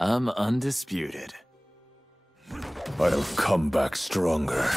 I'm undisputed. I'll come back stronger.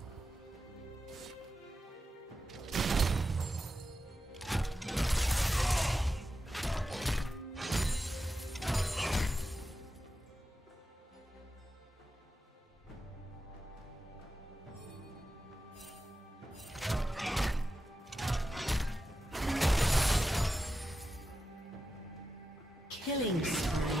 Killing spree.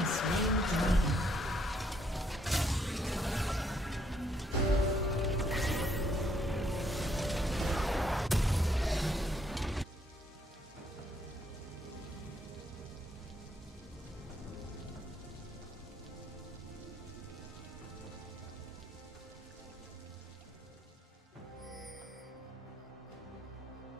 Justice.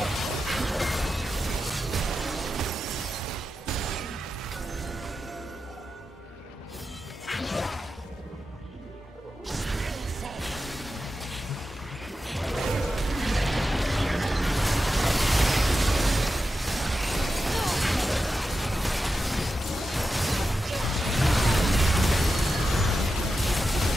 Disconnected. A